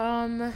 Um,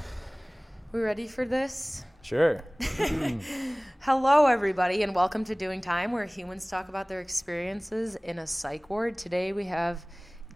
we ready for this? Sure. Hello, everybody, and welcome to Doing Time, where humans talk about their experiences in a psych ward. Today we have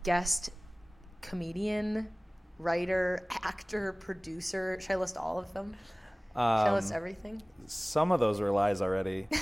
guest comedian, writer, actor, producer. Should I list all of them? Should I list Um, everything? some of those were lies already.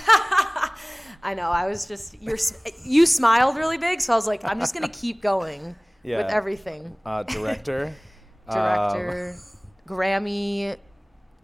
I know. I was just you're you smiled really big, so I was like, I'm just gonna keep going Yeah. with everything. Uh, director. Director, Grammy Um,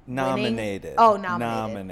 nominated. Oh, nominated.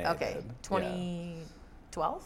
Nominated. Okay, Yeah. 2012.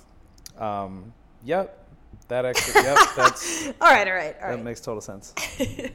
Um, yep. That actually, yep, that's, All right, all right, all that right. makes total sense.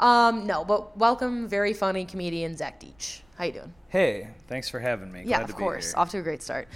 Um, no, but welcome, very funny comedian Zach Deach. How you doing? Hey, thanks for having me. yeah, of course. Here. Off to a great start.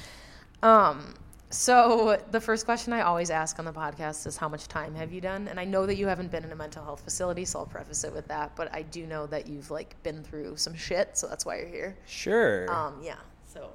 Um, so the first question I always ask on the podcast is how much time have you done? And I know that you haven't been in a mental health facility, so I'll preface it with that. But I do know that you've like been through some shit, so that's why you're here. Sure. Um, yeah. So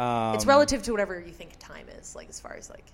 Um, it's relative to whatever you think time is, like as far as like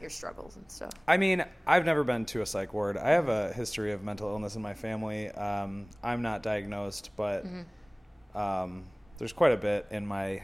your struggles and stuff. I mean, I've never been to a psych ward. I have a history of mental illness in my family. Um, I'm not diagnosed, but Mm-hmm. um, there's quite a bit in my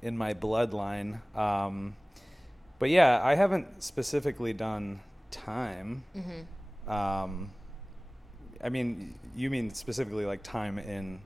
in my bloodline. Um, but yeah, I haven't specifically done time. Mm-hmm. Um, I mean, you mean specifically like time in?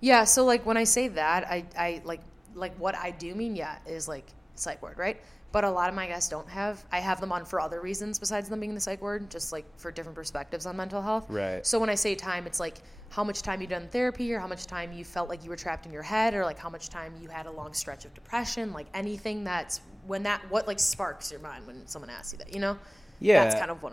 Yeah, so like when I say that, I, I like like what I do mean, yeah, is like psych ward, right? But a lot of my guests don't have. I have them on for other reasons besides them being the psych ward, just like for different perspectives on mental health. Right. So when I say time, it's like how much time you've done therapy, or how much time you felt like you were trapped in your head, or like how much time you had a long stretch of depression, like anything that's when that what like sparks your mind when someone asks you that, you know? Yeah. That's kind of what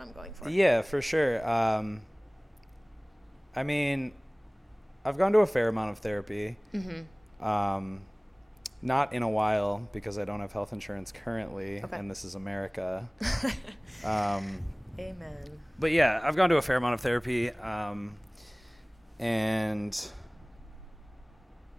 I'm going for. Yeah, for sure. Um, I mean, I've gone to a fair amount of therapy. Mm-hmm. Um, not in a while because I don't have health insurance currently, Okay. and this is America. um, Amen. but yeah, I've gone to a fair amount of therapy, um, and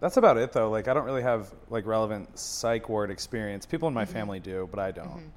that's about it. Though, like, I don't really have like relevant psych ward experience. People in my family do, but I don't.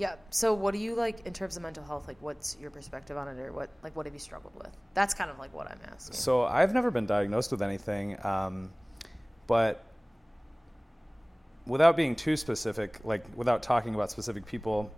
Yeah. So what do you like in terms of mental health? Like what's your perspective on it or what like what have you struggled with? That's kind of like what I'm asking. So I've never been diagnosed with anything, um, but without being too specific, like without talking about specific people,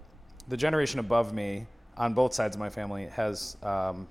the generation above me on both sides of my family has um,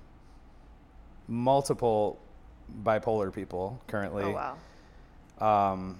multiple bipolar people currently. oh wow. Um,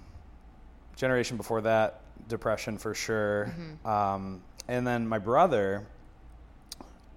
generation before that, depression for sure. Mm-hmm. Um, and then my brother,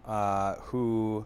uh, who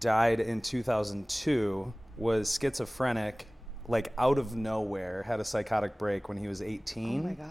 died in 2002, was schizophrenic, like out of nowhere, had a psychotic break when he was 18 Oh my gosh.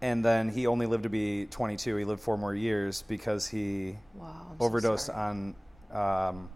and then he only lived to be 22. He lived four more years because he Wow. I'm so overdosed on um,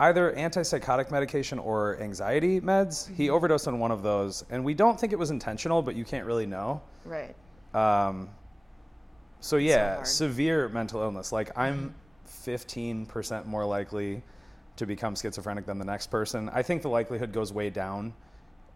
either antipsychotic medication or anxiety meds. He Mm-hmm. overdosed on one of those, and we don't think it was intentional, but you can't really know. Right. Um, so yeah, hard. severe mental illness. Like I'm 15% more likely to become schizophrenic than the next person. I think the likelihood goes way down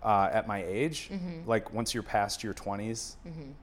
uh, at my age. Like once you're past your 20s,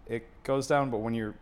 it goes down. But when you're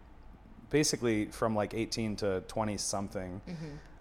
basically from like 18 to 20 something,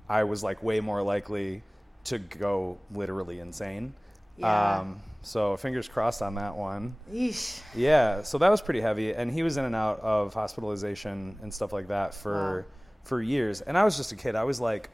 I was like way more likely to go literally insane. Yeah. Um, so fingers crossed on that one. Yeesh. Yeah, so that was pretty heavy, and he was in and out of hospitalization and stuff like that for Wow. for years. And I was just a kid. I was like,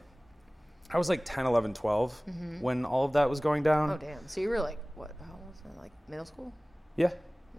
I was like 10, 11, 12 when all of that was going down. Oh damn. So you were like what? How old was it? Like middle school? Yeah,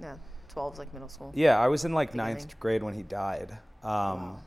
Yeah. 12 is like middle school. yeah. I was in like Beginning. ninth grade when he died, um, Wow.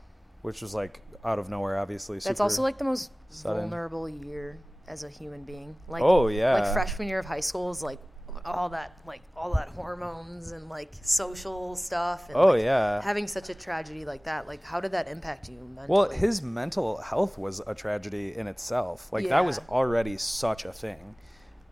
which was like out of nowhere, obviously. That's also like the most sudden. vulnerable year as a human being. Like Oh, yeah. Like freshman year of high school is like all that like all that hormones and like social stuff and Oh, like, yeah. having such a tragedy like that like how did that impact you mentally Well, his mental health was a tragedy in itself. Like that was already such a thing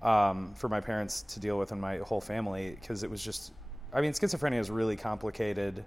um, for my parents to deal with and my whole family because it was just. I mean, schizophrenia is really complicated,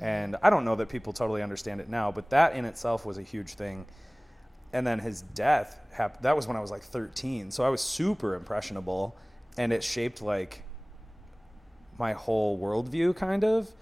and I don't know that people totally understand it now. But that in itself was a huge thing. And then his death happened. That was when I was like 13, so I was super impressionable, and it shaped like my whole worldview kind of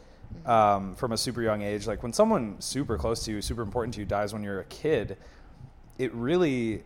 um, from a super young age. Like when someone super close to you, super important to you, dies when you're a kid, it really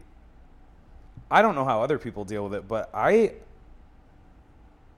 I don't know how other people deal with it, but I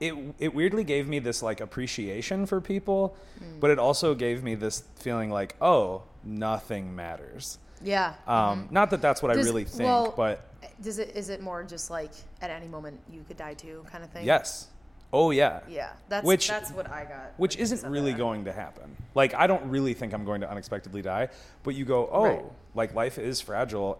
it it weirdly gave me this like appreciation for people, Mm. but it also gave me this feeling like, oh, nothing matters. Yeah. Um, Not that that's what I really think, well, but Does it is it more just like at any moment you could die too kind of thing? yes, oh yeah, Yeah. That's Which- that's what I got. which isn't really that. going to happen. Like I don't really think I'm going to unexpectedly die, but you go, oh, Right. like life is fragile,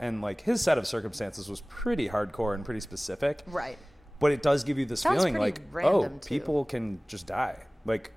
and like his set of circumstances was pretty hardcore and pretty specific. Right. but it does give you this Sounds feeling like oh too. Mm-hmm. people can just die like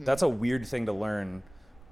that's a weird thing to learn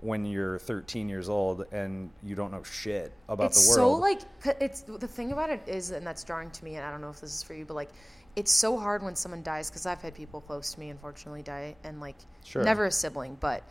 when you're 13 years old and you don't know shit about it's the so world like 'cause it's the thing about it is and that's jarring to me and i don't know if this is for you but like it's so hard when someone dies because i've had people close to me unfortunately die and like Sure. never a sibling but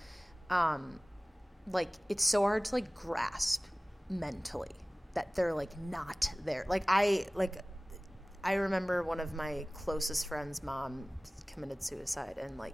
um like it's so hard to like grasp mentally that they're like not there like i like i remember one of my closest friends mom committed suicide and like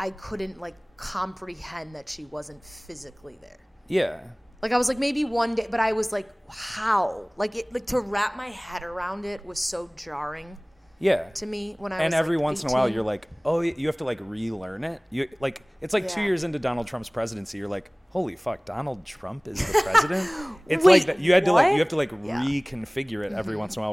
i couldn't like comprehend that she wasn't physically there. Yeah. Like I was like maybe one day, but I was like, how? Like it, like to wrap my head around it was so jarring yeah. to me when I and was every like, once in a while you're like oh you have to like relearn it. You like it's like two years into donald trump's presidency you're like holy fuck donald trump is the president? It's Wait, like that you had to like you have to like Yeah. Mm-hmm. reconfigure it every once in a while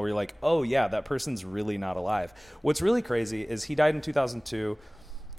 where you're like oh yeah that person's really not alive. What's really crazy is he died in 2002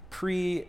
pre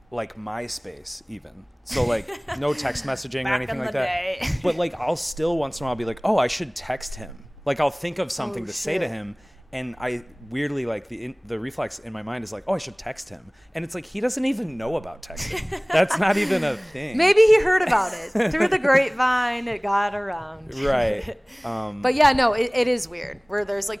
like myspace even so like no text messaging or anything like that but like i'll still once in a while be like oh i should text him like i'll think of something Oh, to say to him and I weirdly like the in, the reflex in my mind is like, oh, I should text him, and it's like he doesn't even know about texting. That's not even a thing. maybe he heard about it through the grapevine. It got around. right? Um, But yeah, no, it, it is weird where there's like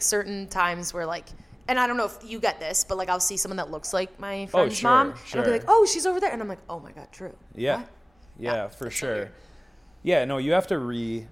certain times where like, and I don't know if you get this, but like I'll see someone that looks like my friend's Oh, sure, mom, and I'll be like, oh, she's over there, and I'm like, oh my god, true. yeah, What? yeah, Yeah, for sure. weird. yeah, no, you have to re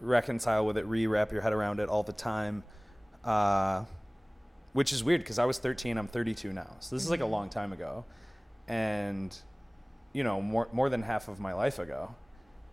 reconcile with it, re wrap your head around it all the time. Uh, which is weird because I was 13, I'm 32 now, so this is like a Mm-hmm. long time ago, and you know more more than half of my life ago,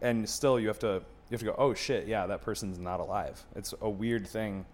and still you have to you have to go, oh shit, yeah, that person's not alive. It's a weird thing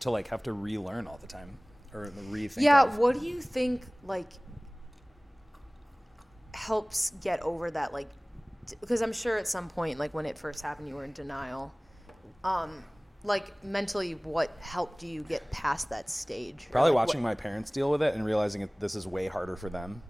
to like have to relearn all the time or rethink. yeah, of. what do you think like helps get over that like because I'm sure at some point like when it first happened you were in denial. Um like mentally what helped you get past that stage? Probably like, watching what- my parents deal with it and realizing it, this is way harder for them.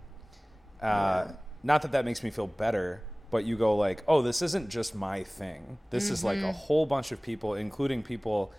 Uh, Yeah. Not that that makes me feel better, but you go like, oh, this isn't just my thing. This is like a whole bunch of people, including people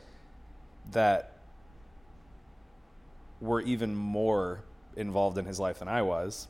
that were even more involved in his life than I was,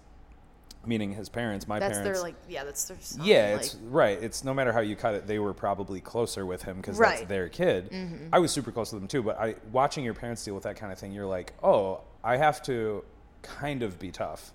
meaning his parents, my that's parents. their like yeah, that's their son, Yeah, like- it's right. It's no matter how you cut it, they were probably closer with him because Right. that's their kid. I was super close to them too, but I watching your parents deal with that kind of thing, you're like, oh, I have to kind of be tough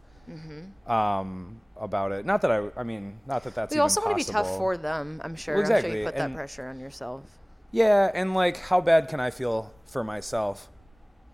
um, about it. Not that I, I mean, not that that's. you also want to be tough for them, I'm sure. Well, I'm sure exactly, you put that pressure on yourself. Yeah, and like, how bad can I feel for myself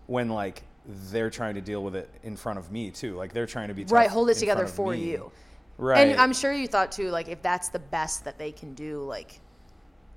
when like they're trying to deal with it in front of me too? Like they're trying to be Right, hold it together for me. you. Right. And I'm sure you thought too, like if that's the best that they can do, like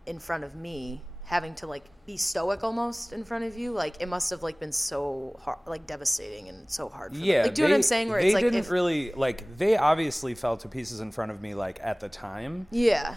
in front of me, having to like be stoic almost in front of you, like it must have like been so hard, like devastating and so hard. For them. Yeah, like do you know what I'm saying? Where they it's like didn't if really like they obviously fell to pieces in front of me like at the time, yeah.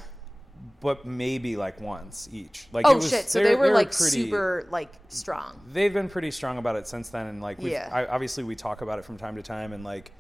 But maybe like once each. Like Oh it was, shit! So they were like pretty, super like strong. They've been pretty strong about it since then, and like we've, Yeah. I, obviously we talk about it from time to time, and like,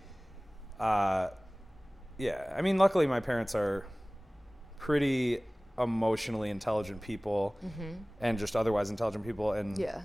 uh, yeah. I mean, luckily my parents are pretty emotionally intelligent people, and just otherwise intelligent people, and Mm-hmm. Yeah.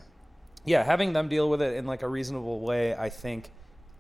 yeah, having them deal with it in like a reasonable way, I think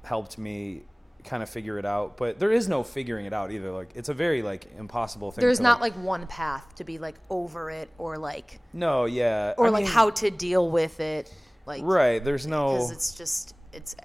helped me kind of figure it out. But there is no figuring it out either. Like it's a very like impossible thing. There's to, not like one path to be like over it or like no, yeah, or I like mean, how to deal with it. Like right. There's no because it's just it's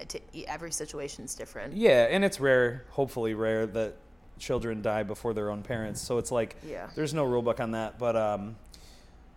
every situation's different. yeah, and it's rare, hopefully rare that children die before their own parents. So it's like Yeah. there's no rule book on that. But um,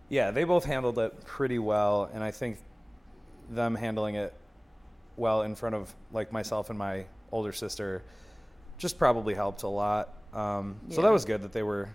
yeah, they both handled it pretty well, and I think them handling it well in front of like myself and my older sister just probably helped a lot. Um, So that was good that they were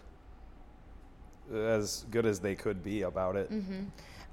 as good as they could be about it.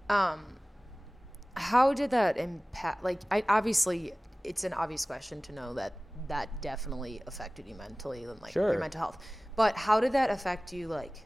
Um, how did that impact? Like, I obviously, it's an obvious question to know that that definitely affected you mentally and like Sure. your mental health. But how did that affect you? Like,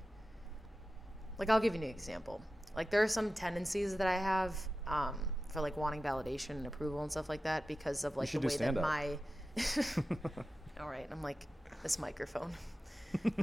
like I'll give you an example. Like, there are some tendencies that I have um, for like wanting validation and approval and stuff like that because of like the way that stand-up. my. All right, I'm like this microphone.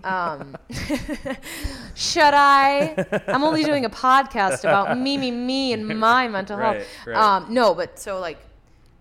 Um, should I? I'm only doing a podcast about me, me, me, and my mental health. Right, right. Um, no, but so like,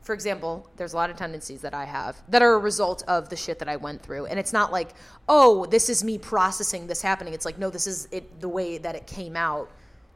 for example, there's a lot of tendencies that I have that are a result of the shit that I went through, and it's not like, oh, this is me processing this happening. It's like, no, this is it. The way that it came out.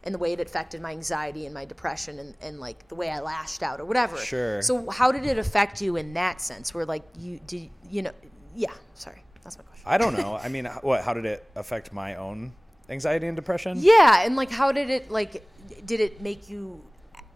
And the way it affected my anxiety and my depression and, and like the way I lashed out or whatever. Sure. So how did it affect you in that sense? Where like you did you know yeah, sorry. That's my question. I don't know. I mean, what? How did it affect my own anxiety and depression? Yeah, and like how did it like did it make you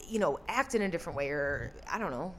you know act in a different way or I don't know.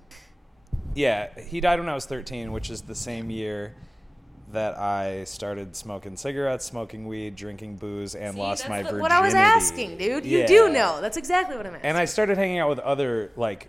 Yeah, he died when I was 13, which is the same year that I started smoking cigarettes, smoking weed, drinking booze, and lost my virginity. what I was asking, dude. You Yeah. do know. That's exactly what I'm asking. And I started hanging out with other like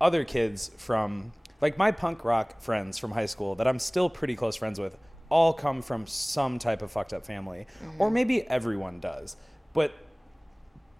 other kids from like my punk rock friends from high school that I'm still pretty close friends with. All come from some type of fucked up family, Mm-hmm. or maybe everyone does. But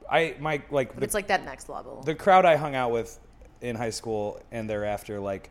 I my like the it's like that next level. the crowd I hung out with in high school and thereafter, like,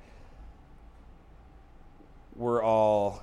we're all,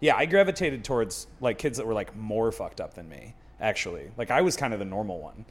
yeah, I gravitated towards like kids that were like more fucked up than me. Actually, like I was kind of the normal one.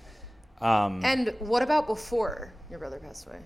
Um, and what about before your brother passed away?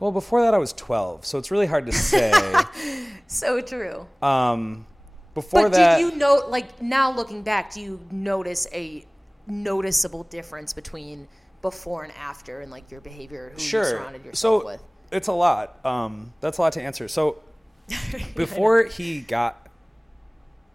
well, before that, I was twelve, so it's really hard to say. So true. um, before But that, did you note like now looking back, do you notice a noticeable difference between before and after and like your behavior who you sure. surrounded yourself So with? it's a lot. Um, that's a lot to answer. So before he got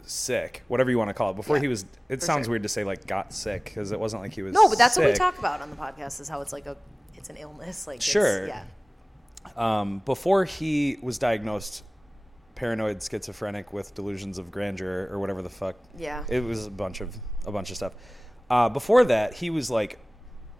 sick, whatever you want to call it, before Yeah, he was, it sounds sure. weird to say like got sick because it wasn't like he was. No, but that's what we talk about on the podcast is how it's like a it's an illness. Like Sure. yeah. Um, before he was diagnosed paranoid schizophrenic with delusions of grandeur or whatever the fuck. Yeah. It was a bunch of a bunch of stuff. Uh, before that, he was like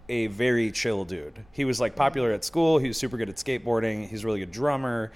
a very chill dude. He was like popular at school. He was super good at skateboarding. He's a really good drummer.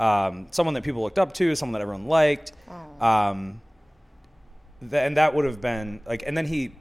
Um, someone that people looked up to. Someone that everyone liked. Um, th- and that would have been like. And then he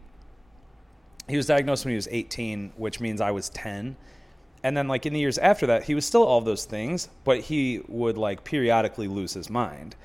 he was diagnosed when he was 18, which means I was 10. And then like in the years after that, he was still all those things, but he would like periodically lose his mind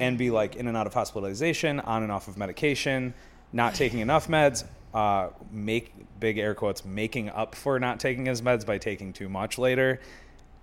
and be like in and out of hospitalization, on and off of medication, not taking enough meds, uh, make big air quotes, making up for not taking his meds by taking too much later,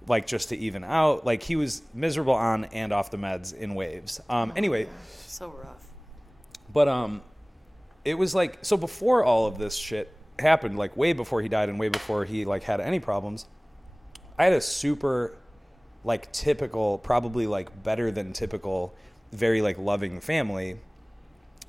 like just to even out. Like he was miserable on and off the meds in waves. Um, anyway, So rough. but um, it was like so before all of this shit happened, like way before he died and way before he like had any problems. I had a super, like typical, probably like better than typical, very like loving family,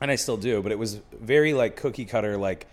and I still do. But it was very like cookie cutter, like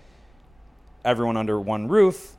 everyone under one roof,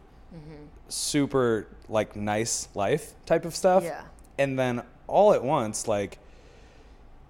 super like nice life type of stuff. Yeah. And then all at once, like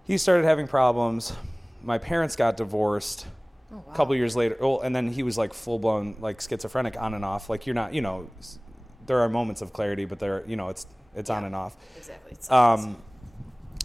he started having problems. My parents got divorced Oh, wow. a couple years later. Well, and then he was like full blown like schizophrenic on and off. Like you're not, you know, there are moments of clarity, but there, you know, it's it's on and off. Exactly. Um,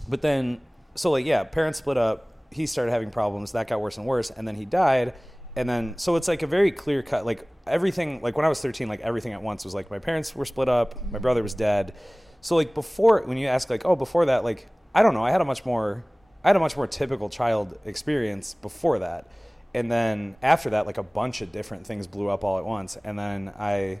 but then, so like, yeah, parents split up. He started having problems. That got worse and worse. And then he died. And then, so it's like a very clear cut, like everything, like when I was 13, like everything at once was like my parents were split up, my brother was dead. So like before, when you ask like, oh, before that, like, I don't know, I had a much more, I had a much more typical child experience before that. And then after that, like a bunch of different things blew up all at once. And then I,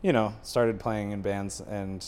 you know, started playing in bands and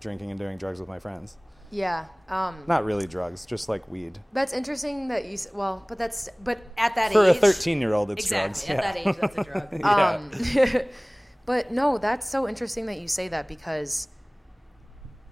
drinking and doing drugs with my friends. Yeah. Um, Not really drugs, just like weed. that's interesting that you. s- Well, but that's but at that For age. a 13 year old, it's exactly drugs. at that age, that's a drug. Yeah. um, but no, that's so interesting that you say that because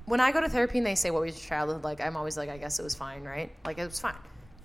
when I go to therapy and they say what was your childhood like, I'm always like, I guess it was fine, right? Like it was fine.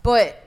But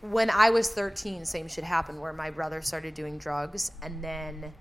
when I was 13, same shit happened where my brother started doing drugs and then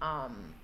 um,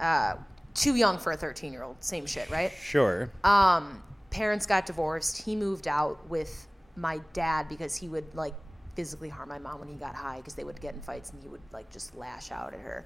uh, too young for a 13 year old, same shit, right? Sure. um, parents got divorced. He moved out with my dad because he would like physically harm my mom when he got high because they would get in fights and he would like just lash out at her.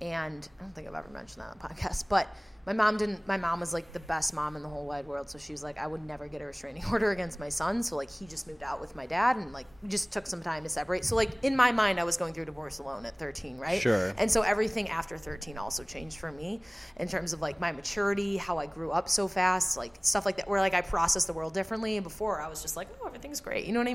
And I don't think I've ever mentioned that on the podcast, but my mom didn't my mom was like the best mom in the whole wide world so she was like i would never get a restraining order against my son so like he just moved out with my dad and like we just took some time to separate. So like in my mind i was going through divorce alone at 13 right? Sure. and so everything after 13 also changed for me in terms of like my maturity how i grew up so fast like stuff like that where like i process the world differently. And before i was just like oh everything's great you know what i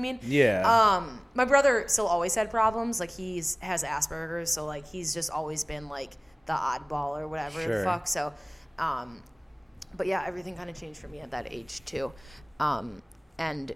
mean? Yeah. um my brother still always had problems like he's has asperger's so like he's just always been like the oddball or whatever the fuck so um but yeah everything kind of changed for me at that age too um and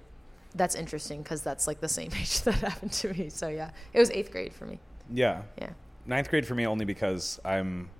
that's interesting because that's like the same age that happened to me so yeah it was eighth grade for me yeah. yeah Ninth grade for me only because I'm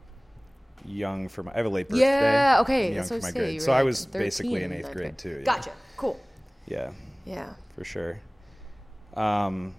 young for my. I have a late birthday. yeah okay young for my grade. So I was basically in eighth grade too. Yeah. gotcha cool Yeah, yeah for sure. Um,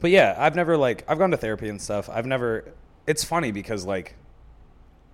but yeah, I've never like I've gone to therapy and stuff. I've never. It's funny because like,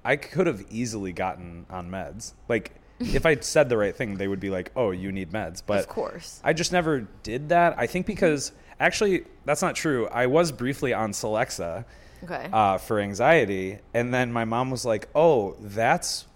I could have easily gotten on meds. Like, if I said the right thing, they would be like, "Oh, you need meds." But of course I just never did that. I think because actually that's not true. I was briefly on Celexa okay uh, for anxiety, and then my mom was like, "Oh, that's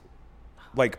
like,"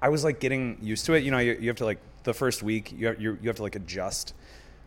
I was like getting used to it. You know, you, you have to like the first week, you have, you you have to like adjust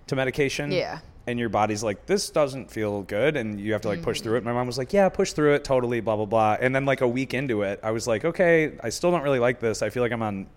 to medication. Yeah. And your body's like, this doesn't feel good, and you have to like Mm-hmm. push through it. My mom was like, yeah, push through it, totally, blah blah blah. And then like a week into it, I was like, okay, I still don't really like this. I feel like I'm on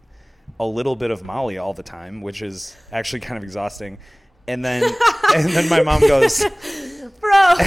a little bit of Molly all the time, which is actually kind of exhausting. And then and then my mom goes, bro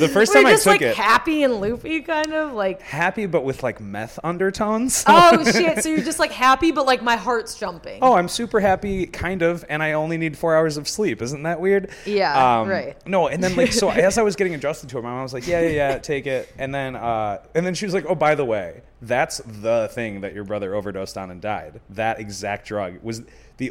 the first time I just took like it, happy and loopy kind of like happy but with like meth undertones. oh shit so you're just like happy but like my heart's jumping Oh, I'm super happy, kind of, and I only need four hours of sleep. Isn't that weird? Yeah, right. No, and then like so as I was getting adjusted to it, my mom was like, "Yeah, yeah, yeah, take it." And then uh, and then she was like, "Oh, by the way, that's the thing that your brother overdosed on and died. That exact drug was the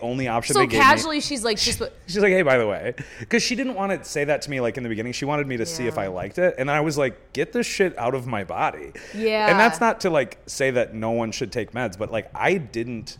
only option so they gave me." casually she's like what She's like, "Hey, by the way," because she didn't want to say that to me like in the beginning. She wanted me to see if I liked it, and then I was like, "Get this shit out of my body." Yeah. And that's not to like say that no one should take meds, but like I didn't.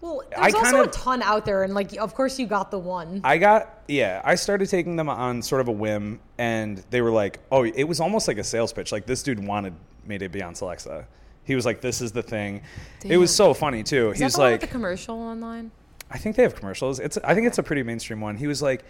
well I there's also kind a ton out there and like of course you got the one I got yeah, I started taking them on sort of a whim, and they were like, "Oh, it was almost like a sales pitch. Like this dude wanted me to be on Celexa. He was like, "This is the thing." It was so funny too. Is He's that the one like, the commercial online I think they have commercials. It's I think it's a pretty mainstream one. He was like,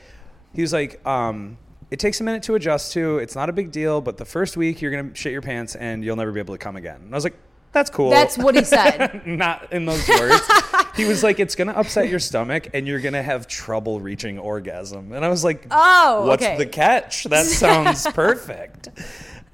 he was like, um, it takes a minute to adjust to. It's not a big deal, but the first week you're gonna shit your pants and you'll never be able to come again. And I was like, that's cool. that's what he said not in those words. he was like, it's gonna upset your stomach and you're gonna have trouble reaching orgasm. And I was like, Oh, what's okay. the catch? That sounds perfect.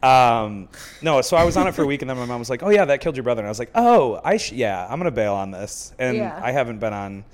Um, no, so I was on it for a week, and then my mom was like, "Oh yeah, that killed your brother," and I was like, "Oh, I sh- yeah, I'm gonna bail on this," and Yeah. I haven't been on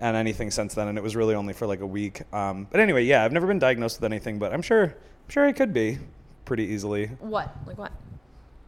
on anything since then, and it was really only for like a week. Um, but anyway, yeah, I've never been diagnosed with anything, but I'm sure, I'm sure I could be pretty easily. what like what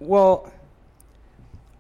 Well,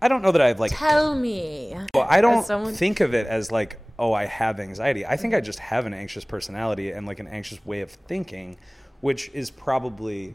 I don't know that I've like tell me well, I don't someone- think of it as like, oh, I have anxiety. I think I just have an anxious personality and like an anxious way of thinking, which is probably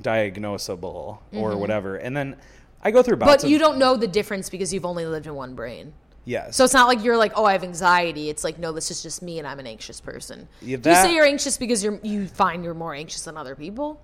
diagnosable or whatever. And then I go through bouts Mm-hmm. but of, you don't know the difference because you've only lived in one brain yes. So it's not like you're like, oh, I have anxiety. It's like, no, this is just me, and I'm an anxious person. Yeah, Do you say you're anxious because you're you find you're more anxious than other people?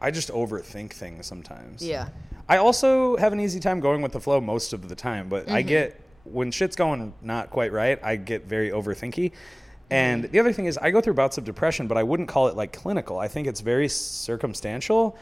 I just overthink things sometimes. Yeah. I also have an easy time going with the flow most of the time, but Mm-hmm. I get when shit's going not quite right, I get very overthinky. And Mm-hmm. the other thing is I go through bouts of depression, but I wouldn't call it like clinical. I think it's very circumstantial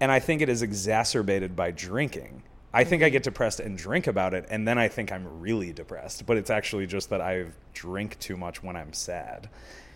and I think it is exacerbated by drinking. I think I Mm-hmm. get depressed and drink about it and then I think I'm really depressed, but it's actually just that I drink too much when I'm sad.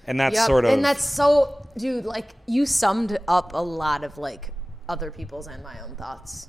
And that's Yep. sort of and that's so, dude. Like you summed up a lot of like other people's and my own thoughts.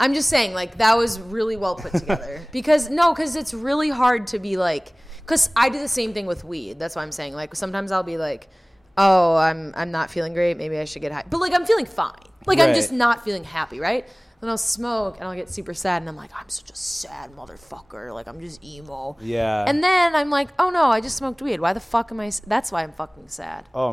I'm just saying, like that was really well put together. because no, because it's really hard to be like, because I do the same thing with weed. That's why I'm saying, like sometimes I'll be like, oh, I'm I'm not feeling great. Maybe I should get high. But like I'm feeling fine. Like I'm just not feeling happy, right? Then I'll smoke and I'll get super sad and I'm like, I'm such a sad motherfucker. Like I'm just emo. Yeah. And then I'm like, oh no, I just smoked weed. Why the fuck am I? s- That's why I'm fucking sad. oh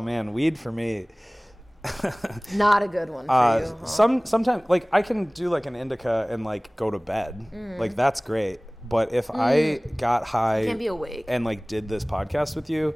man, weed for me Not a good one for Uh, you. huh? Some sometimes like I can do like an indica and like go to bed. Like that's great. But if I got high Mm. Can't be awake. and like did this podcast with you,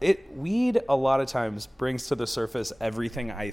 it weed a lot of times brings to the surface everything I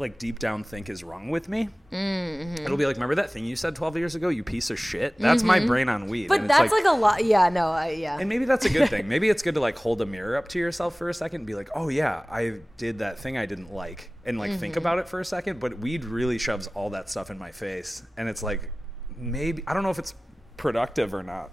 like deep down think is wrong with me. Mm-hmm. It'll be like, remember that thing you said 12 years ago, you piece of shit? That's my brain on weed. Mm-hmm. But that's like, a lot. Yeah, no, I, yeah. and maybe that's a good thing. Maybe it's good to like hold a mirror up to yourself for a second and be like, oh yeah, I did that thing I didn't like and like think Mm-hmm. about it for a second. But weed really shoves all that stuff in my face. And it's like, maybe, I don't know if it's productive or not.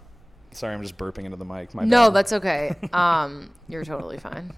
Sorry, I'm just burping into the mic. My No, bad. that's okay. Um, you're totally fine.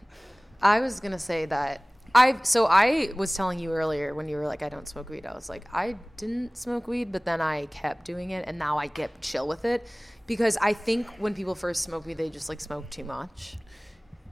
I was gonna say that I so I was telling you earlier when you were like I don't smoke weed. I was like I didn't smoke weed, but then I kept doing it, and now I get chill with it because I think when people first smoke weed, they just like smoke too much.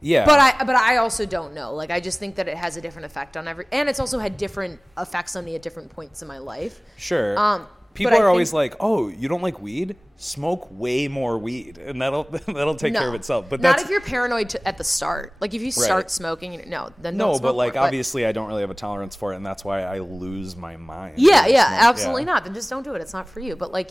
yeah. But I but I also don't know. Like I just think that it has a different effect on every, and it's also had different effects on me at different points in my life. Sure. Um, People but are always like, "Oh, you don't like weed? Smoke way more weed, and that'll that'll take care of itself." But not if you're paranoid to, at the start. Like if you start Right. smoking, you no, then no, but like more. obviously, I don't really have a tolerance for it, and that's why I lose my mind. Yeah, yeah, smoke. absolutely not. Then just don't do it. It's not for you. But like,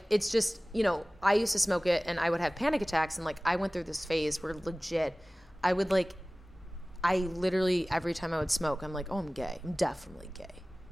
it's just you know, I used to smoke it, and I would have panic attacks, and like, I went through this phase where legit, I would like, I literally every time I would smoke, I'm like, oh, I'm gay. I'm definitely gay,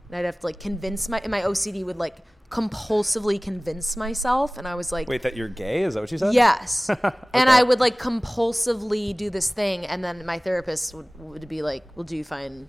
and I'd have to like convince my, and my OCD would like compulsively convince myself, and I was like, Wait, that you're gay? Is that what you said? Yes. And I would like compulsively do this thing, and then my therapist would, would be like, "Well, do you find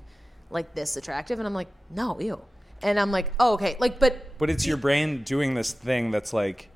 like this attractive?" And I'm like, "No, ew." And I'm like, "Oh, okay." Like, but But it's your brain doing this thing that's like,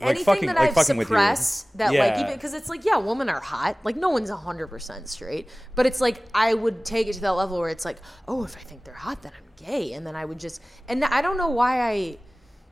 like anything fucking, that like I've fucking with you. suppressed that like even because it's like yeah, women are hot. Like no one's hundred percent straight, but it's like I would take it to that level where it's like, oh, if I think they're hot, then I'm gay, and then I would just and I don't know why I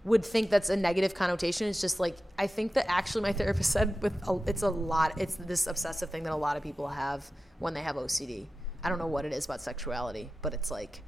would think that's a negative connotation. It's just like I think that actually my therapist said with a, it's a lot. It's this obsessive thing that a lot of people have when they have OCD. I don't know what it is about sexuality, but it's like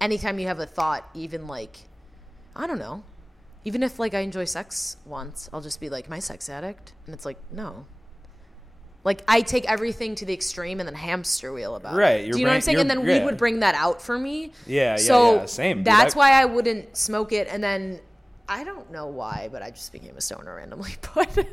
anytime you have a thought, even like I don't know, even if like I enjoy sex once, I'll just be like, my sex addict?" And it's like, no. Like I take everything to the extreme and then hamster wheel about Right, it. Do you know what I'm saying? And then weed yeah. would bring that out for me. Yeah, yeah, so yeah, same, dude. That's I- why I wouldn't smoke it. And then I don't know why, but I just became a stoner randomly. But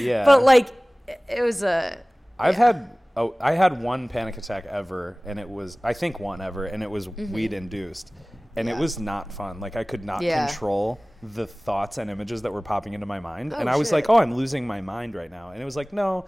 Yeah. but like it- it was a I've yeah. had oh, I had one panic attack ever, and it was I think one ever, and it was weed induced, and it Mm-hmm. Was not fun. Like I could not Yeah. control the thoughts and images that were popping into my mind, and Oh, I was like, oh, I'm losing my mind right now, and it was like, no.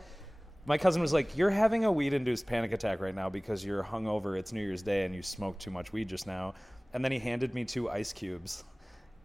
My cousin was like, "You're having a weed-induced panic attack right now because you're hungover. It's New Year's Day and you smoked too much weed just now." And then he handed me two ice cubes.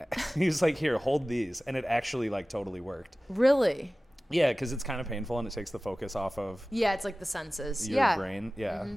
he was like, "Here, hold these," and it actually like totally worked. really Yeah, because it's kind of painful and it takes the focus off of yeah. It's like the senses. your yeah. brain. Yeah. Mm-hmm.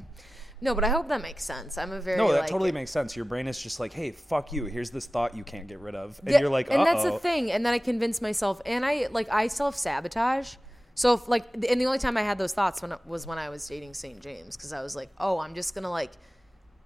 No, but I hope that makes sense. I'm a very No, that like, totally makes sense. Your brain is just like, hey, fuck you. Here's this thought you can't get rid of, and Yeah, you're like, and that's the thing. And then I convince myself, and I like I self sabotage. So if, like, and the only time I had those thoughts when was when I was dating St. James because I was like, oh, I'm just gonna like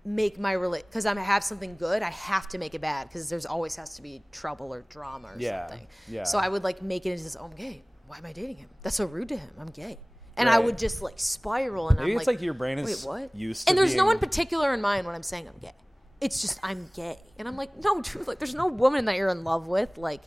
make my relate because I have something good, I have to make it bad because there's always has to be trouble or drama or Yeah, something. yeah. So I would like make it into this. Oh, I'm gay. Why am I dating him? That's so rude to him. I'm gay. And I would just like spiral, and Maybe I'm it's like, like your brain wait, is what? used to and there's no one particular in mind when I'm saying I'm gay. It's just I'm gay, and I'm like, no, dude. Like, there's no woman that you're in love with. Like,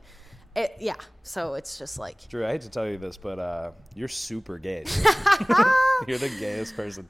it, yeah. So it's just like, Drew, I hate to tell you this, but uh, you're super gay. you're the gayest person.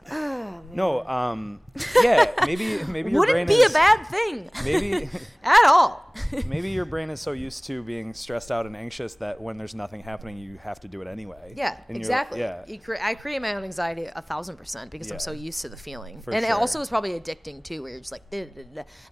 no, um, yeah, maybe maybe your brain wouldn't be is a bad thing maybe at all. maybe your brain is so used to being stressed out and anxious that when there's nothing happening, you have to do it anyway. yeah, And exactly. Yeah, You cre- I create my own anxiety a thousand percent because Yeah. I'm so used to the feeling, For and it also is probably addicting too, where you're just like,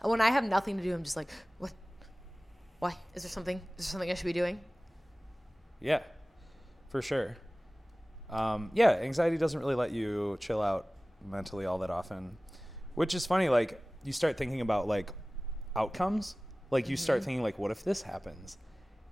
when I have nothing to do, I'm just like, what? Why is there something? Is there something I should be doing? Yeah, for sure. Um, yeah, anxiety doesn't really let you chill out mentally all that often, which is funny. Like you start thinking about like outcomes. Like you start thinking like, what if this happens?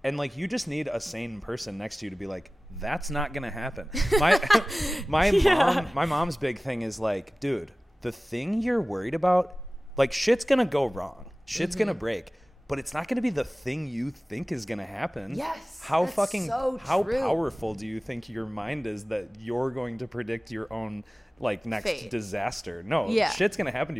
And like you just need a sane person next to you to be like, that's not gonna happen. My my mom my mom's big thing is like, dude, the thing you're worried about, like shit's gonna go wrong. Shit's gonna break. But it's not going to be the thing you think is going to happen. Yes, How fucking so how powerful do you think your mind is that you're going to predict your own like next Fate. disaster? No, Yeah. shit's going to happen to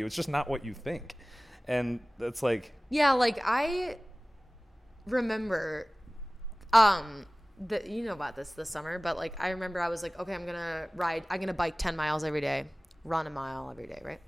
you. It's just not what you think. And that's like Yeah, like I remember um the, you know about this this summer, but like I remember I was like, okay, I'm gonna ride, I'm gonna bike 10 miles every day, run a mile every day, right?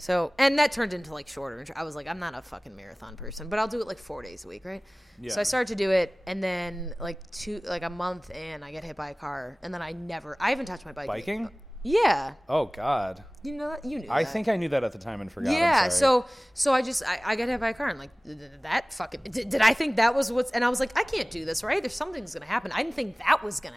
So, and that turned into like shorter. I was like, I'm not a fucking marathon person, but I'll do it like four days a week, right? Yeah. So I started to do it, and then like two, like a month in, I get hit by a car, and then I never, I haven't touched my bike. Biking? Uh, yeah, Oh God. you know that you knew. I that. think I knew that at the time and forgot. I'm Yeah, so so I just I, I got hit by a car and like th- th- that fucking did, did I think that was what's and I was like I can't do this right there's something's gonna happen I didn't think that was gonna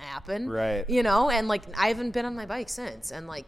happen Right. you know and like I haven't been on my bike since and like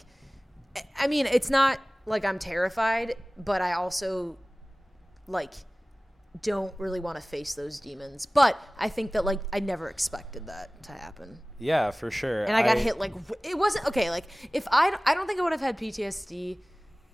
I mean it's not like I'm terrified but I also like don't really want to face those demons but I think that like I never expected that to happen yeah, for sure. and I got hit like it wasn't okay. Like if I I don't think I would have had PTSD,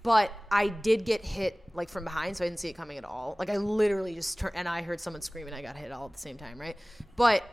but I did get hit like from behind, so I didn't see it coming at all. Like I literally just turned and I heard someone scream and I got hit all at the same time, right? But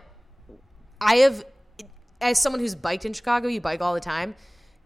I have, as someone who's biked in Chicago, you bike all the time.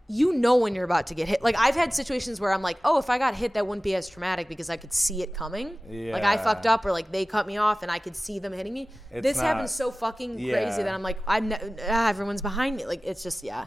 You know when you're about to get hit. Like I've had situations where I'm like, oh, if I got hit, that wouldn't be as traumatic because I could see it coming. Like I fucked up, or like they cut me off and I could see them hitting me. It's this not- happens so fucking Yeah. crazy that I'm like, I'm ne- ah, everyone's behind me. Like it's just yeah,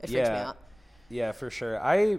it freaks me out. yeah, for sure. I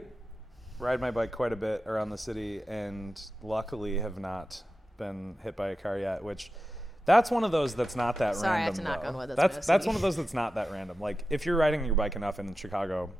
ride my bike quite a bit around the city, and luckily have not been hit by a car yet. Which that's one of those that's not that Sorry, I random. have to knock on wood, that's That's I that's one of those that's not that random. Like if you're riding your bike enough in Chicago,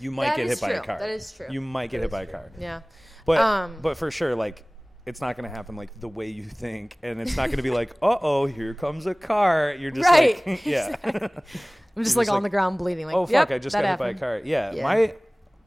you might That get is hit by a true. car. That is true. You might get hit by a car. Yeah. But Um, but for sure, like it's not going to happen like the way you think, and it's not going to be like, uh oh, here comes a car. You're just Right. like, yeah. I'm just like just on like, the ground bleeding. Like, oh fuck, yep, I just got hit by a car. Yeah, Yeah. my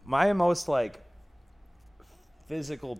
my most like physical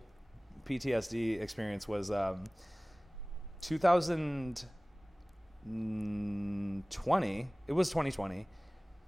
PTSD experience was um, 2020. It was 2020,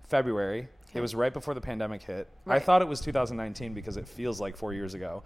February. Okay. It was right before the pandemic hit. I thought it was 2019 because it feels like four years ago.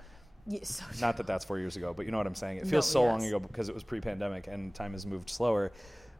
Yeah, so- Not that that's four years ago, but you know what I'm saying. It No, feels so long ago because it was pre-pandemic and time has moved slower.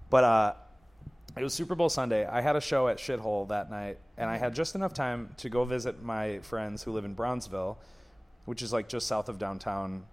But uh, it was Super Bowl Sunday. I had a show at Shithole that night, and I had just enough time to go visit my friends who live in Bronzeville, which is like just south of downtown.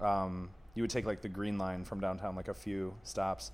Um, you would take like the Green Line from downtown, like a few stops,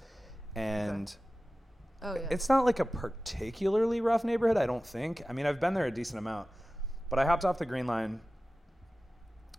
and oh yeah. it's not like a particularly rough neighborhood. I don't think. I mean, I've been there a decent amount, but I hopped off the Green Line,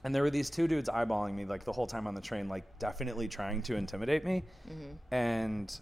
and there were these two dudes eyeballing me like the whole time on the train, like definitely trying to intimidate me, Mm-hmm. and.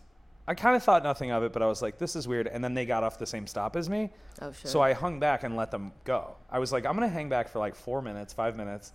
I kind of thought nothing of it, but I was like, "This is weird." And then they got off the same stop as me, oh shit. so I hung back and let them go. I was like, I'm gonna hang back for like four minutes, five minutes,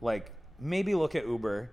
like maybe look at Uber,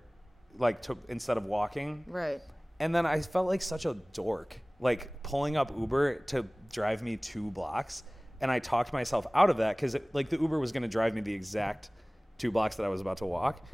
like to, instead of walking. right. And then I felt like such a dork, like pulling up Uber to drive me two blocks. And I talked myself out of that because like the Uber was gonna drive me the exact two blocks that I was about to walk.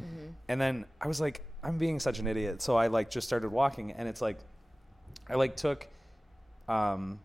And then I was like, I'm being such an idiot. So I like just started walking, and it's like, I like took, um,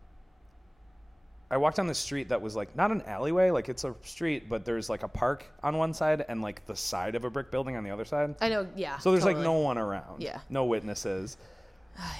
I walked down the street that was like not an alleyway, like it's a street, but there's like a park on one side and like the side of a brick building on the other side. I know. Yeah. So there's like no one around. Yeah. No witnesses.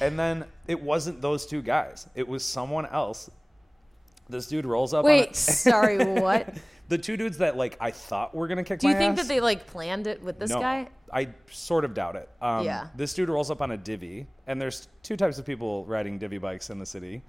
And then it wasn't those two guys. It was someone else. This dude rolls up. on Wait. sorry. What? the two dudes that like I thought were gonna kick Do you think ass. that they like planned it with this no, guy? I sort of doubt it. Um, Yeah. This dude rolls up on a divvy, and there's two types of people riding divvy bikes in the city.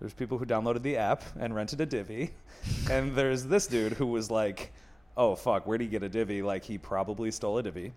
There's people who downloaded the app and rented a divvy, and there's this dude who was like, "Oh fuck, where'd he get a divvy? Like he probably stole a divvy."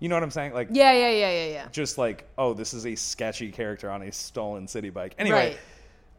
You know what I'm saying? Like Yeah. Yeah. Yeah. Yeah. Yeah. just like, oh, this is a sketchy character on a stolen city bike. Anyway,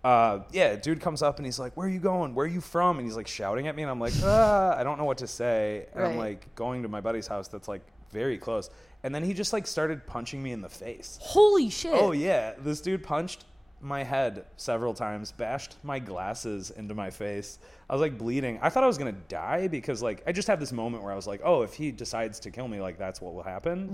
Right. uh, yeah, dude comes up and he's like, "Where are you going? Where are you from?" And he's like shouting at me, and I'm like, ah, I don't know what to say. And I'm like going to my buddy's house that's like very close, and then he just like started punching me in the face. Holy shit. Oh yeah, this dude punched my head several times, bashed my glasses into my face. I was like bleeding. I thought I was gonna die because like I just had this moment where I was like, oh, if he decides to kill me, like that's what will happen.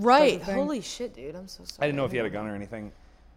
Right. Holy shit, dude. I'm so sorry. I didn't know if he had a gun or anything,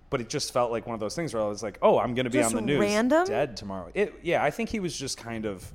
but it just felt like one of those things where I was like, "Oh, I'm going to be Just on the news, random? dead tomorrow." It, yeah, I think he was just kind of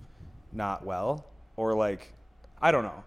not well, or like, I don't know.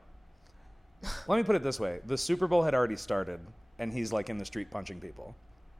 Let me put it this way: the Super Bowl had already started, and he's like in the street punching people.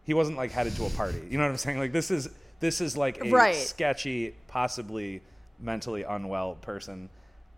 He wasn't like headed to a party. You know what I'm saying? Like this is this is like a Right. sketchy, possibly mentally unwell person.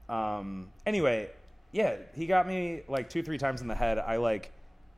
Um, anyway, yeah, he got me like two, three times in the head. I like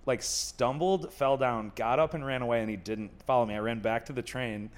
like stumbled, fell down, got up and ran away, and he didn't follow me. I ran back to the train,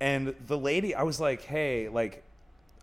and the lady, I was like, "Hey, like,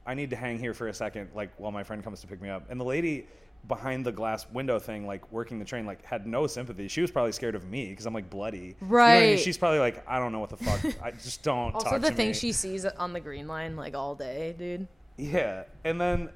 I need to hang here for a second, like, while my friend comes to pick me up." And the lady behind the glass window thing, like working the train, like had no sympathy. She was probably scared of me because I'm like bloody. You know I mean? Right. She's probably like, I don't know what the fuck. I just don't. Also, talk the thing me. she sees on the green line like all day, dude. Yeah. And then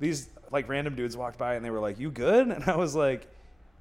these like random dudes walked by and they were like, "You good?" And I was like,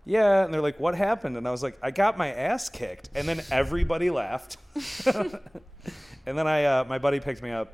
"Yeah." And they're like, "What happened?" And I was like, "I got my ass kicked." And then everybody laughed. and then I uh, my buddy picked me up.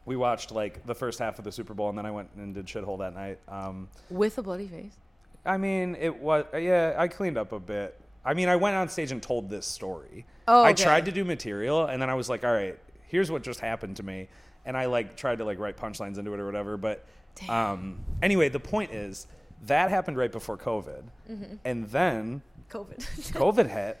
We watched like the first half of the Super Bowl and then I went and did shithole that night. Um, With a bloody face. I mean, it was yeah, I cleaned up a bit. I mean, I went on stage and told this story. Oh, I tried to do material and then I was like, "All right, here's what just happened to me." And I like tried to like write punchlines into it or whatever, but um anyway, the point is that happened right before COVID. Mm-hmm. And then COVID. COVID hit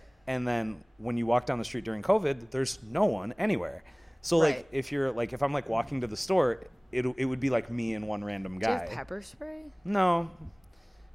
and then when you walk down the street during COVID, there's no one anywhere. So like if you're like if I'm like walking to the store, it it would be like me and one random Do you guy. have pepper spray? No,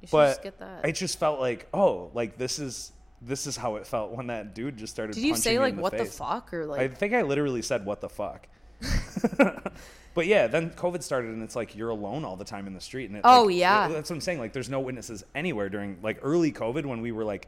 You should but just get that. it just felt like oh like this is this is how it felt when that dude just started Did you say like the what the fuck or like? i think i literally said what the fuck but yeah then covid started and it's like you're alone all the time in the street and it, Oh, like, yeah. that's what i'm saying like there's no witnesses anywhere during like early covid when we were like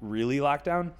really locked down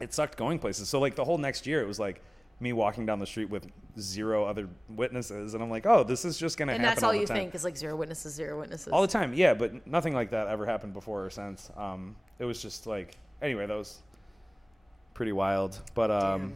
it sucked going places so like the whole next year it was like me walking down the street with zero other witnesses and i'm like oh this is just gonna and happen that's all the you time. think is like zero witnesses, zero witnesses. All the time, yeah, but nothing like that ever happened before or since. Um, it was just like, anyway, that was pretty wild. But um,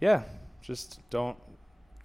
yeah, just don't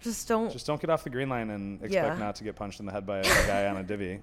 just don't just don't get off the green line and expect Yeah. not to get punched in the head by a, a guy on a divvy.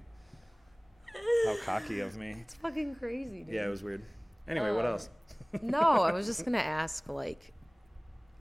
How cocky of me! It's fucking crazy, dude. Yeah, it was weird. Anyway, what Uh, else? no, I was just gonna ask, like,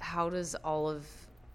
how does all of,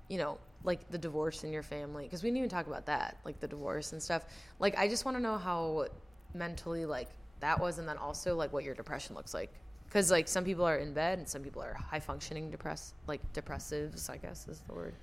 you know, like the divorce in your family? Because we didn't even talk about that, like the divorce and stuff. Like, I just want to know how mentally like that was, and then also like what your depression looks like. Because like some people are in bed and some people are high functioning depressed, like depressives, I guess is the word.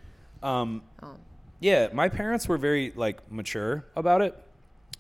Um, Um, Yeah, my parents were very like mature about it.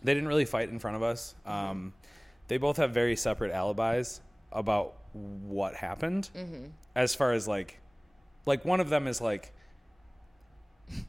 They didn't really fight in front of us. Um, they both have very separate alibis about what happened. As far as like, like one of them is like,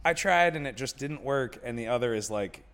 I tried and it just didn't work, and the other is like,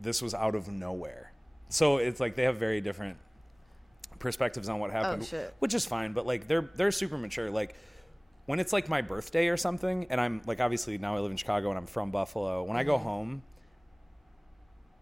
this was out of nowhere. So it's like they have very different perspectives on what oh, happened, shit. which is fine. But like they're they're super mature. Like when it's like my birthday or something, and I'm like obviously now I live in Chicago and I'm from Buffalo. When I go mm-hmm. home,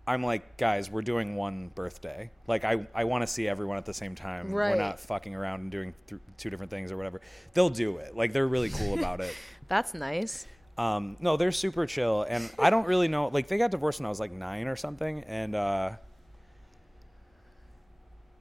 I'm like, guys, we're doing one birthday. Like I I want to see everyone at the same time. We're not fucking around and doing th- two different things or whatever. They'll do it. Like they're really cool about it. that's nice. Um, no, they're super chill, and I don't really know. Like, they got divorced when I was like nine or something, and uh,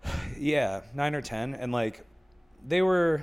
yeah, nine or ten, and like they were.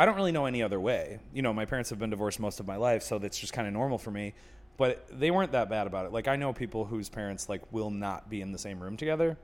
I don't really know any other way. You know, my parents have been divorced most of my life, so that's just kind of normal for me but they weren't that bad about it. Like I know people whose parents like will not be in the same room together.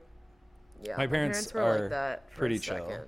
Yeah, my parents, parents were are like that pretty chill.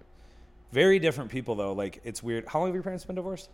Very different people though. Like it's weird. How long have your parents been divorced?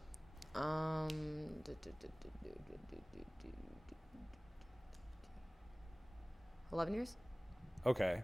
Um, eleven years. Okay.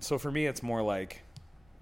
So for me, it's more like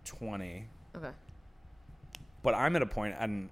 twenty. Okay. But I'm at a point, and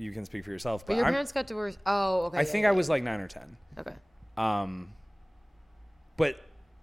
you can speak for yourself. but But your I'm, parents got divorced. Oh, okay. I yeah, think yeah, I was like nine or ten. okay. Um, but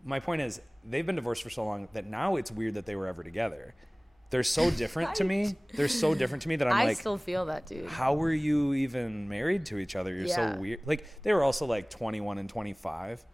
my point is, they've been divorced for so long that now it's weird that they were ever together. They're so different to me. They're so different to me that I'm like. I like, still feel that, dude. how were you even married to each other? You're Yeah. so weird. Like they were also like 21 and 25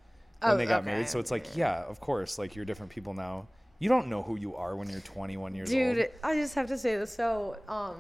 when Oh, they got okay. married. So it's like, yeah, of course, like you're different people now. You don't know who you are when you're 21 years old. Dude, I just have to say this. So, um,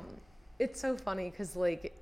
it's so funny because like,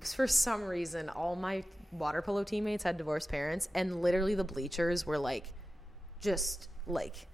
for some reason, all my water polo teammates had divorced parents, and literally the bleachers were like, just like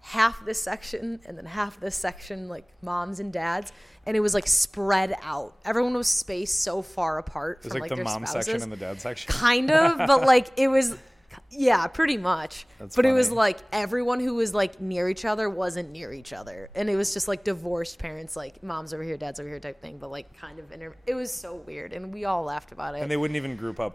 half this section and then half this section like moms and dads and it was like spread out everyone was spaced so far apart It's from like, like, the mom spouses. section and the dad section. kind of but like it was Yeah, pretty much. That's but it was like everyone who was like near each other wasn't near each other, and it was just like divorced parents, like mom's over here, dad's over here type thing. But like kind of inter- it was so weird, and we all laughed about it. And they wouldn't even group up.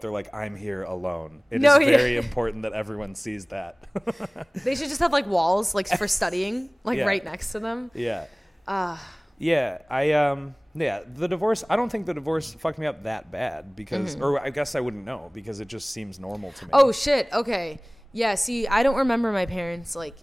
They're like, I'm here alone. It is No, yeah. very important that everyone sees that. They should just have like walls, like for studying, like Yeah. right next to them. yeah. Uh, Yeah. I, um, yeah, the divorce, I don't think the divorce fucked me up that bad because, or I guess I wouldn't know because it just seems normal to me. Mm-hmm. oh shit. Okay. Yeah. See, I don't remember my parents like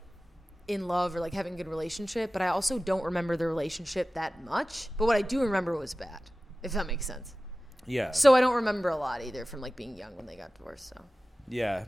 in love or like having a good relationship, but I also don't remember the relationship that much. But what I do remember was bad, if that makes sense. yeah. So I don't remember a lot either from like being young when they got divorced. So Yeah.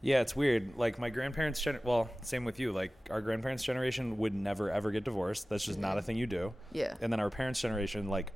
Yeah, it's weird. Like my grandparents, gener- well, same with you. Like our grandparents' generation would never ever get divorced. That's just not a thing you do. Yeah. And then our parents' generation, like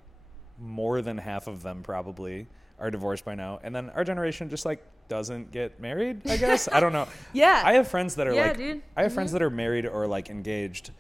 more than half of them probably are divorced by now. And then our generation just like doesn't get married. I guess I don't know. Yeah. I have friends that are Yeah, like, dude. Mm-hmm. I have friends that are married or like engaged,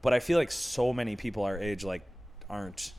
but I feel like so many people our age like aren't,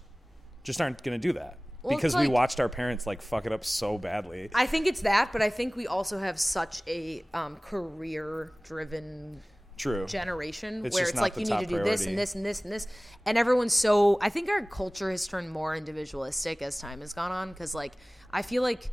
just aren't gonna do that Well, because we watched our parents like fuck it up so badly. I think it's that, but I think we also have such a um, career-driven True. generation It's where it's like you need to do this and this and this and this, and everyone's so. I think our culture has turned more individualistic as time has gone on because, like, I feel like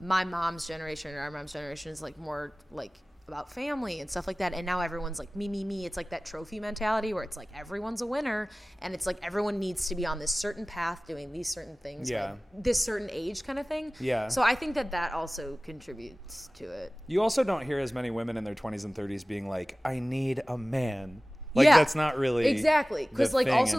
my mom's generation or our mom's generation is like more like about family and stuff like that and now everyone's like me me me it's like that trophy mentality where it's like everyone's a winner and it's like everyone needs to be on this certain path doing these certain things Yeah. by this certain age kind of thing Yeah. so i think that that also contributes to it You also don't hear as many women in their 20s and 30s being like, I need a man. Like, Yeah. that's not really. exactly because like also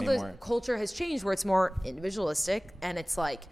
anymore. the culture has changed where it's more individualistic and it's like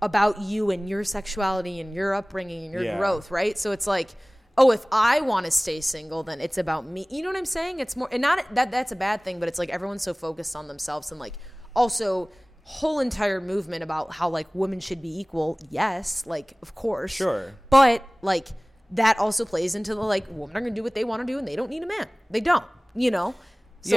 about you and your sexuality and your upbringing and your Yeah. growth right so it's like oh if i want to stay single then it's about me you know what i'm saying it's more and not that that's a bad thing but it's like everyone's so focused on themselves and like also whole entire movement about how like women should be equal yes like of course Sure. but like that also plays into the like women are gonna do what they want to do and they don't need a man they don't you know so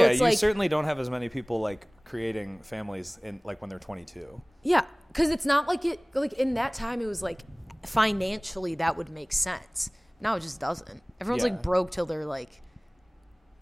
yeah, it's you like certainly don't have as many people like creating families in like when they're 22. Yeah, because it's not like it. Like in that time, it was like financially that would make sense. Now it just doesn't. Everyone's Yeah. like broke till they're like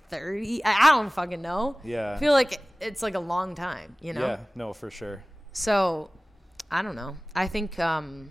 thirty. I, I don't fucking know. Yeah. I feel like it's like a long time. You know. Yeah, no, for sure. So, I don't know. I think um,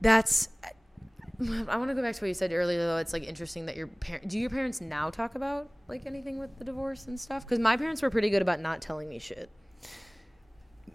that's. I want to go back to what you said earlier, though. It's like interesting that your parents. Do your parents now talk about like anything with the divorce and stuff? Because my parents were pretty good about not telling me shit.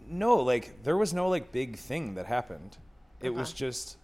No, like there was no like big thing that happened. It was just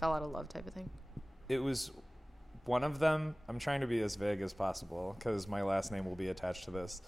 Fell out of love type of thing. it was one of them. I'm trying to be as vague as possible because my last name will be attached to this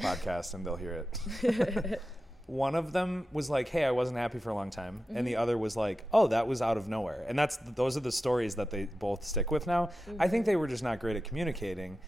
podcast and they'll hear it. one of them was like, "Hey, I wasn't happy for a long time," and the other was like, "Oh, that was out of nowhere." And that's those are the stories that they both stick with now. I think they were just not great at communicating,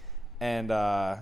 and uh,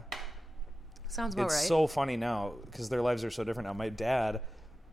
Sounds about it's right. so funny now because their lives are so different now. My dad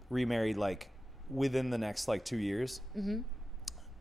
remarried like within the next like two years. Mm-hmm.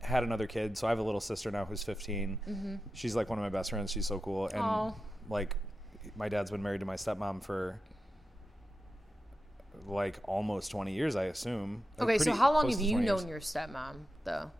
Had another kid, so I have a little sister now who's 15. She's like one of my best friends. She's so cool, and Mm-hmm. Like my dad's been married to my stepmom for like almost 20 years, I assume. Like, Okay, so how long have you known years. your stepmom, though?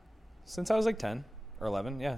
Since I was like 10 or 11, yeah.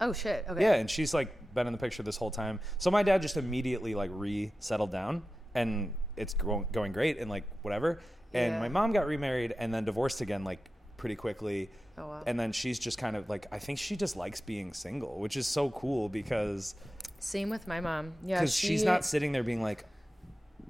Oh shit. Okay. Yeah, and she's like been in the picture this whole time. So my dad just immediately like resettled down, and it's going going great and like whatever. And Yeah. my mom got remarried and then divorced again like pretty quickly. Oh, wow. And then she's just kind of like I think she just likes being single, which is so cool because Same with my mom. Yeah. because she, she's not sitting there being like,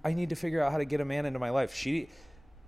I need to figure out how to get a man into my life. She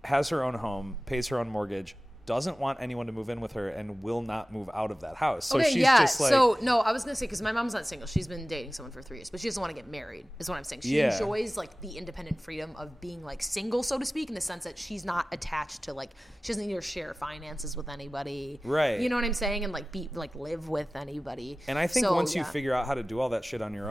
has her own home, pays her own mortgage, doesn't want anyone to move in with her, and will not move out of that house. So okay, she's yeah. just like, so no, I was gonna say because my mom's not single. She's been dating someone for three years, but she doesn't want to get married. Is what I'm saying. She Yeah. enjoys like the independent freedom of being like single, so to speak, in the sense that she's not attached to like she doesn't need to share finances with anybody. Right. You know what I'm saying? And like be like live with anybody. And I think So, once you yeah. figure out how to do all that shit on your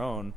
own,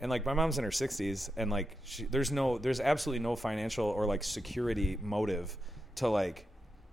and like my mom's in her 60s, and like she, there's no, there's absolutely no financial or like security motive to like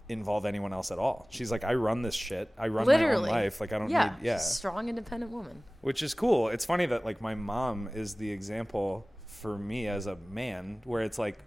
involve anyone else at all. She's like, I run this shit. I run literally my own life. Like I don't yeah, need, yeah, strong, independent woman. which is cool. It's funny that like my mom is the example for me as a man, where it's like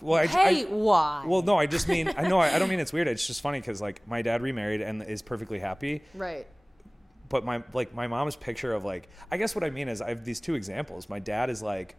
Well, I, Hey, I- why? well, no, I just mean I know I, I don't mean it's weird. It's just funny because like my dad remarried and is perfectly happy, right. but my like my mom's picture of like I guess what I mean is I have these two examples. My dad is like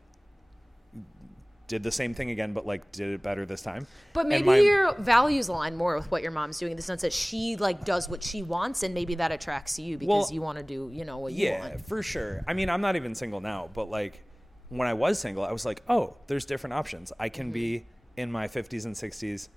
did the same thing again, but like did it better this time. But maybe my- your values align more with what your mom's doing in the sense that she like does what she wants, and maybe that attracts you because Well, you want to do you know what you want. yeah, for sure. I mean, I'm not even single now, but like when I was single, I was like, oh, there's different options. I can be mm-hmm. in my 50s and 60s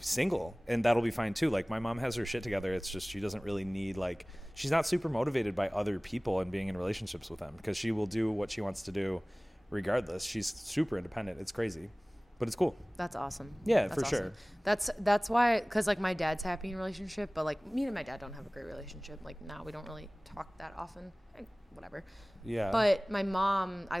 single, and that'll be fine too. Like my mom has her shit together. It's just she doesn't really need like she's not super motivated by other people and being in relationships with them because she will do what she wants to do regardless. She's super independent. It's crazy, but it's cool. That's awesome. Yeah, That's for awesome. sure. That's that's why because like my dad's happy in a relationship, but like me and my dad don't have a great relationship. Like now we don't really talk that often. Eh, whatever. Yeah. But my mom, I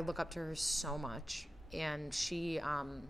look up to her so much, and she um,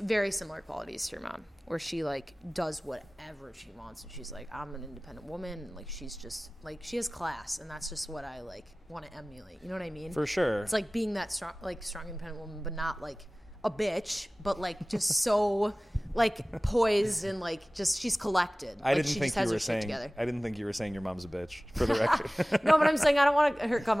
very similar qualities to your mom, where she like does whatever she wants, and she's like, I'm an independent woman, and like she's just like she has class, and that's just what I like want to emulate. You know what I mean? for sure. It's like being that strong, like strong, independent woman, but not like a bitch, but like just so like poised and like just she's collected. I like, didn't she think just you were saying. together. I didn't think you were saying your mom's a bitch. For the record. no, but I'm saying I don't want her to come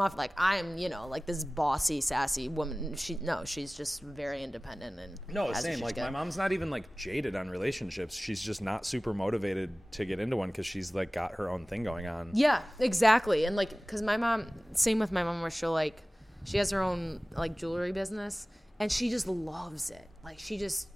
off like I'm, you know, like this bossy, sassy woman. She no, she's just very independent and No, has her same. shit Like my mom's not even like jaded on relationships. She's just not super motivated to get into one because she's like got her own thing going on. Yeah, exactly. And like, cause my mom, same with my mom, where she'll like, she has her own like jewelry business, and she just loves it. Like she just,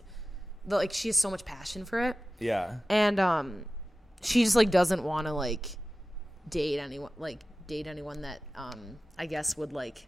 like she has so much passion for it, Yeah. and um, she just like doesn't want to like date anyone, like date anyone that um, I guess would like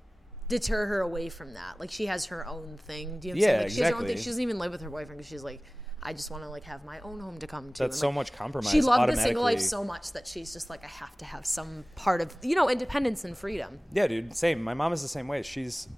deter her away from that. Like she has her own thing. Do you know Yeah? Like she has her own thing. exactly. She doesn't even live with her boyfriend because she's like, I just want to like have my own home to come to. That's And, so like, much compromise. she loved the single life so much that she's just like, I have to have some part of you know independence and freedom. Yeah, dude. Same. My mom is the same way. She's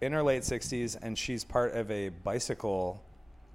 in her late sixties and she's part of a bicycle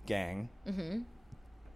gang. Mm-hmm.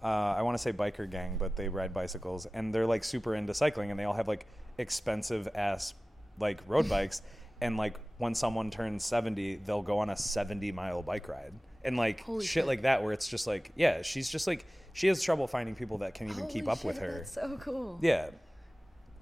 Uh, I want to say biker gang, but they ride bicycles and they're like super into cycling and they all have like expensive ass like road bikes. And like when someone turns seventy, they'll go on a seventy mile bike ride and like Holy shit, shit. like that. Where it's just like, yeah, she's just like she has trouble finding people that can even keep Holy up with her. That's so cool. Yeah,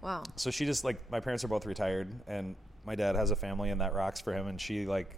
Wow. so she just like my parents are both retired and my dad has a family and that rocks for him and she like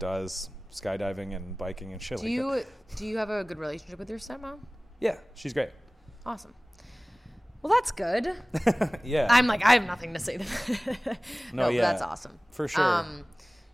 does skydiving and biking and shit Do like you do you have a good relationship with your stepmom? Yeah, she's great. Awesome. Well, that's good. yeah. I'm like, I have nothing to say to that. No, no, yeah. that's awesome. For sure. Um,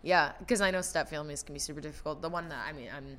yeah, because I know step families can be super difficult. The one that I mean, I'm,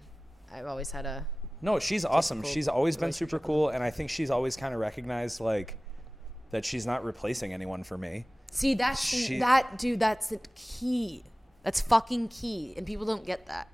I've always had a. no, she's awesome. She's always been super cool and I think she's always kind of recognized like that she's not replacing anyone for me. See, that's She- that dude. That's the key. That's fucking key, and people don't get that.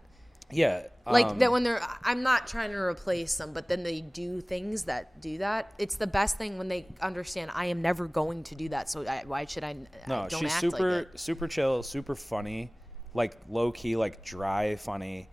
Yeah. like um, that when they're i'm not trying to replace them but then they do things that do that it's the best thing when they understand i am never going to do that so I, why should i I No, don't she's act super like super chill, super funny, like low key, like dry funny.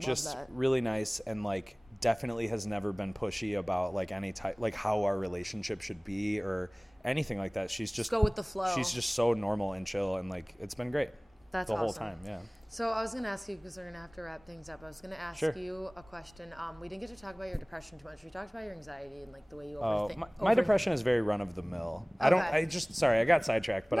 just that. really nice and like definitely has never been pushy about like any type like how our relationship should be or anything like that. She's just go with the flow. She's just so normal and chill and like it's been great. That's the whole time, yeah. so i was going to ask you because we're going to have to wrap things up i was going to ask Sure. you a question um, we didn't get to talk about your depression too much we talked about your anxiety and like the way you Oh, my, my over- depression is very run of the mill. I don't. I just sorry, I got sidetracked, but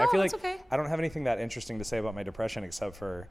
I feel like okay. I don't have anything that interesting to say about my depression except for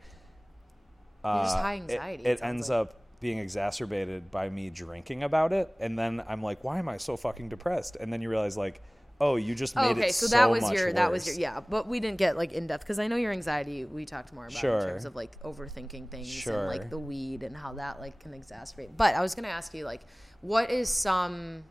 You're just uh, high it- anxiety, It, it sounds ends like. up being exacerbated by me drinking about it, and then I'm like, why am I so fucking depressed? And then you realize like, oh, you just made Oh, okay, it so that was your that was your yeah, but we didn't get like in depth because I know your anxiety. We talked more about Sure. in terms of like overthinking things and like the weed and how that like can exacerbate. But I was gonna ask you like, what is some?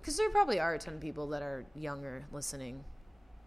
Because there probably are a ton of people that are younger listening.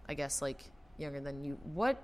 I guess like younger than you. What,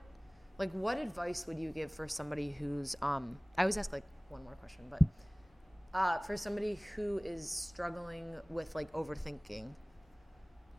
like, what advice would you give for somebody who's um? I always ask like one more question, but uh, for somebody who is struggling with like overthinking.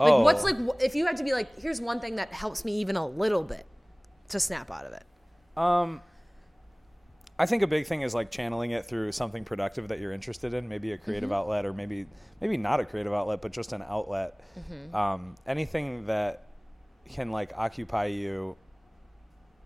Like, Oh. what's like, if you had to be like, here's one thing that helps me even a little bit to snap out of it. Um, I think a big thing is like channeling it through something productive that you're interested in, maybe a creative Mm-hmm. outlet, or maybe maybe not a creative outlet, but just an outlet. Mm-hmm. Um, anything that can like occupy you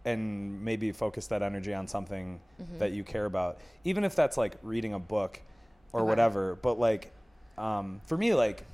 and maybe focus that energy on something Mm-hmm. that you care about, even if that's like reading a book or Okay. whatever. But like, um, for me, like,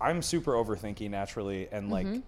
I'm super overthinking naturally, and like, Mm-hmm.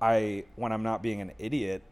I when I'm not being an idiot,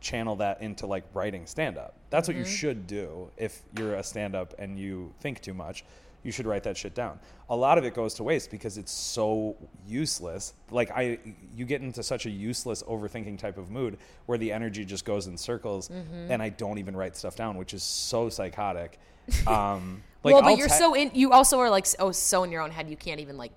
channel that into like writing stand up. That's what you Mm-hmm. should do if you're a stand up and you think too much. You should write that shit down. A lot of it goes to waste because it's so useless. Like I you get into such a useless overthinking type of mood where the energy just goes in circles Mm-hmm. and I don't even write stuff down, which is so psychotic. Um like well, but I'll you're te- so in. You also are like oh so in your own head. You can't even like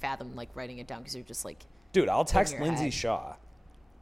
fathom like writing it down because you're just like Dude, I'll text Lindsay head. Shaw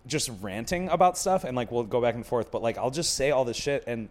just ranting about stuff and like we'll go back and forth, but like I'll just say all this shit and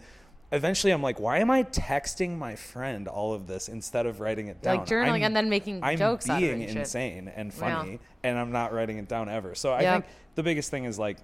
eventually I'm like, why am I texting my friend all of this instead of writing it down? Like journaling I'm- and then making I'm jokes out of it being and shit. insane and Yeah. funny and I'm not writing it down ever. So I Yeah. think the biggest thing is like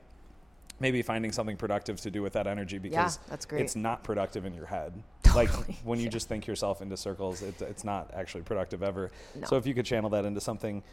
maybe finding something productive to do with that energy because that's great. it's not productive in your head. Like when you just think yourself into circles, it, it's not actually productive ever. No. So if you could channel that into something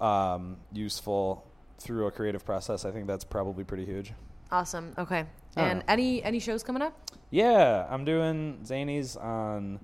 um, useful through a creative process, I think that's probably pretty huge. Awesome. Okay. And know. any any shows coming up? Yeah, I'm doing Zanies on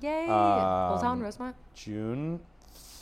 Yay! Um, Old Town Rosemont. June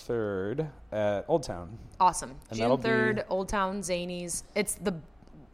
3rd at Old Town. Awesome. and June that'll be- third, Old Town Zanies. It's the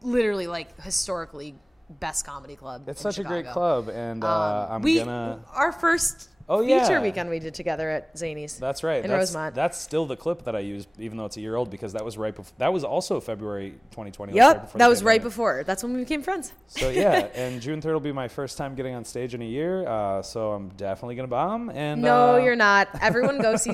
literally like historically best comedy club. It's in such a great club, and uh, Um, I'm we gonna. our first Oh, yeah. feature yeah. weekend we did together at Zanies. That's right. in that's, Rosemont. That's still the clip that I used, even though it's a year old, because that was right before. That was also February 2020. Yep, before that was right before. That's when we became friends. So yeah, and June 3rd will be my first time getting on stage in a year. Uh, so I'm definitely gonna bomb. And No, uh, you're not. Everyone go see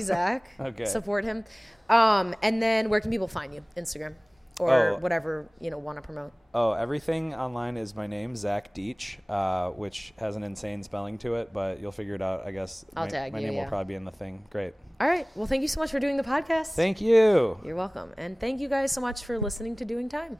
Zach. Okay. Support him. Um, and then where can people find you? Instagram or Oh. whatever you know want to promote. Oh, everything online is my name, Zach Deach, uh, which has an insane spelling to it, but you'll figure it out. I guess I'll my, tag my you, name yeah. will probably be in the thing. Great. All right. Well, thank you so much for doing the podcast. Thank you. You're welcome. And thank you guys so much for listening to Doing Time.